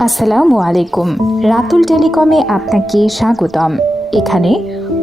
আসসালামু আলাইকুম। রাতুল টেলিকমে আপনাকে স্বাগতম। এখানে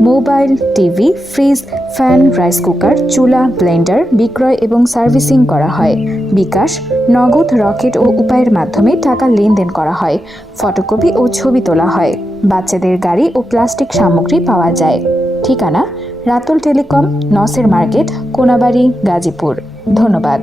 mobile, TV, fridge, fan, rice cooker, চুলা, ব্লেন্ডার, বিক্রয় এবং সার্ভিসিং করা হয়। বিকাশ, নগদ, রকেট ও উপায়ের মাধ্যমে টাকা লেনদেন করা হয়। ফটোকপি ও ছবি তোলা হয়। বাচ্চাদের গাড়ি ও প্লাস্টিক সামগ্রী পাওয়া যায়। ঠিকানা, রাতুল টেলিকম, নসের মার্কেট, কোনাবাড়ি, গাজীপুর। ধন্যবাদ।